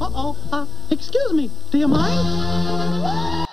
Uh-oh. Uh, excuse me. Do you mind?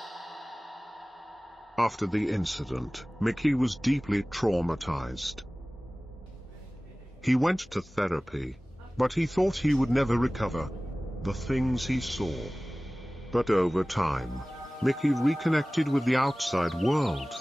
After the incident, Mickey was deeply traumatized. He went to therapy, but he thought he would never recover. The things he saw. But over time, Mickey reconnected with the outside world.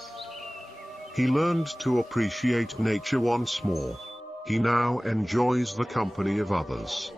He learned to appreciate nature once more. He now enjoys the company of others.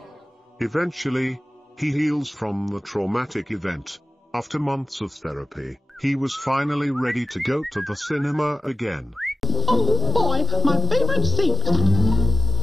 Eventually, he heals from the traumatic event. After months of therapy, he was finally ready to go to the cinema again. Oh, boy, my favorite seat.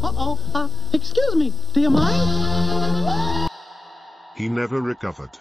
Uh-oh. Uh, excuse me. Do you mind? He never recovered.